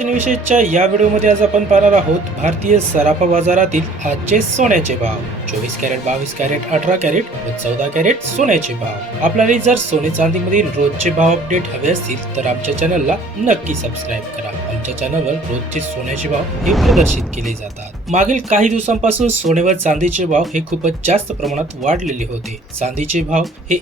दिनविषयीच्या या व्हिडिओमध्ये आज आपण पाहणार आहोत भारतीय सराफा बाजारातील आजचे सोन्याचे भाव. चोवीस कॅरेट बावीस कॅरेट अठरा कॅरेट व चौदा कॅरेट सोन्याचे भाव. आपल्याला जर सोने चांदीमधील रोजचे भाव अपडेट हवे असतील तर आमच्या चॅनलला नक्की सबस्क्राईब करा. आमच्या चॅनलवर रोजचे सोन्याचे भाव हे प्रदर्शित केले जातात. मागील काही दिवसांपासून सोने व चांदीचे भाव हे खूपच जास्त प्रमाणात वाढलेले होते. चांदीचे भाव हे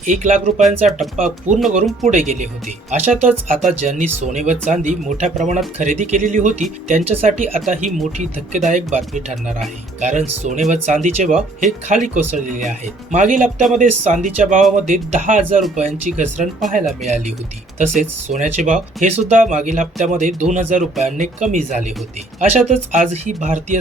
एक लाख रुपयांचा टप्पा पूर्ण करून पुढे गेले होते. अशातच आता ज्यांनी सोने व चांदी मोठ्या प्रमाणात खरेदी केलेली होती त्यांच्यासाठी आता ही मोठी धक्केदायक बातमी ठरणार आहे. कारण सोने व चांदीचे भाव हे खाली कोसळलेले आहेत. मागील हप्त्यामध्ये चांदीच्या भावामध्ये दहा हजार रुपयांची घसरण पाहायला मिळाली होती. तसेच सोन्याचे भाव हे सुद्धा मागील हप्त्यामध्ये दोन हजार रुपयांनी कमी झाले होते. अशातच आजही भारतीय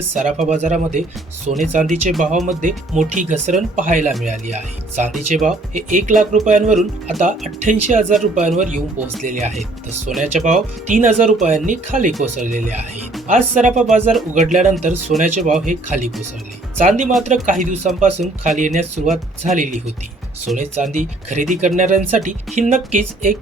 सराफा बाजारामध्ये सोने चांदीचे भावामध्ये मोठी घसरण पाहायला मिळाली आहे. चांदीचे भाव हे एक लाख रुपयांवरून आता अठ्ठ्याऐंशी हजार रुपयांवर येऊन पोहोचलेले आहेत. तर सोन्याचे भाव तीन हजार रुपयांनी खाली कोसळलेले आहेत. आज सराफा बाजार उघडल्यानंतर सोन्याचे भाव हे खाली कोसळले. चांदी मात्र काही दिवसांपासून खाली येण्यास सुरुवात झालेली होती. सोने चांदी खरेदी करणाऱ्यांसाठी ही नक्कीच एक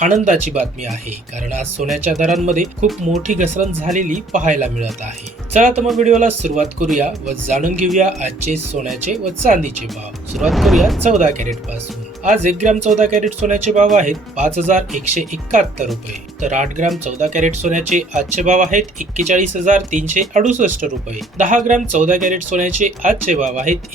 आनंदाची बातमी आहे. कारण आज सोन्याच्या दरांमध्ये खूप मोठी घसरण झालेली पाहायला मिळत आहे. चला तर मग व्हिडिओला सुरुवात करूया व जाणून घेऊया आजचे सोन्याचे व चांदीचे भाव. सुरुवात करूया चौदा कॅरेटपासून. आज एक ग्राम चौदा कॅरेट सोन्याचे भाव आहेत पाच हजार एकशे एकाहत्तर रुपये. तर आठ ग्राम चौदा कॅरेट सोन्याचे आजचे भाव आहेत एक्केचाळीस हजार तीनशे अडुसष्ट रुपये. दहा ग्राम चौदा कॅरेट सोन्याचे आजचे भाव आहेत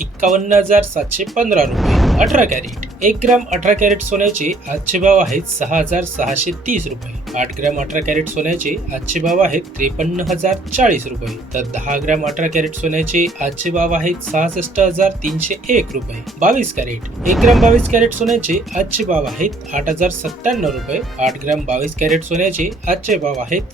एक्कावन्न हजार सातशे पंधरा रुपये. अठरा कॅरेट. एक ग्राम अठरा कॅरेट सोन्याचे आजचे भाव आहेत सहा हजार सहाशे तीस रुपये. आठ ग्राम अठरा कॅरेट सोन्याचे आजचे भाव आहेत त्रेपन्न हजार चाळीस रुपये. तर दहा ग्राम अठरा कॅरेट सोन्याचे आजचे भाव आहेत सहासष्ट हजार तीनशे एक रुपये. बावीस कॅरेट एक ग्राम बावीस कॅरेट सोन्याचे आजचे भाव आहेत आठ हजार सत्त्याण्णव रुपये. आठ ग्राम बावीस कॅरेट सोन्याचे आजचे भाव आहेत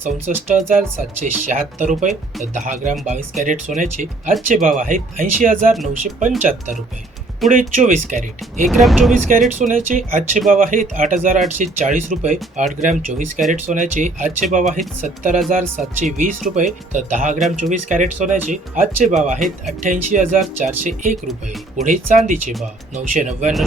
चौसष्ट हजार सातशे शहात्तर रुपये. तर दहा ग्राम बावीस कॅरेट सोन्याचे आजचे भाव आहेत ऐंशी हजार नऊशे पंच्याहत्तर रुपये. पुढे चोवीस कॅरेट. एक ग्राम चोवीस कॅरेट सोन्याचे आजचे भाव आहेत आठ हजार आठशे चाळीस रुपये. आठ ग्राम चोवीस कॅरेट सोन्याचे आजचे भाव आहेत सत्तर हजार सातशे वीस रुपये. तर दहा ग्रॅम चोवीस कॅरेट सोन्याचे आजचे भाव आहेत अठ्ठ्याऐंशी हजार चारशे एक रुपये. पुढे चांदीचे भाव. नऊशे नव्याण्णव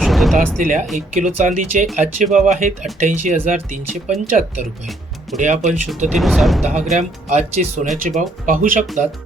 शुद्धता असलेल्या एक किलो चांदीचे आजचे भाव आहेत अठ्ठ्याऐंशी हजार तीनशे पंच्याहत्तर रुपये. पुढे आपण शुद्धतेनुसार दहा ग्रॅम आजचे सोन्याचे भाव पाहू शकतात.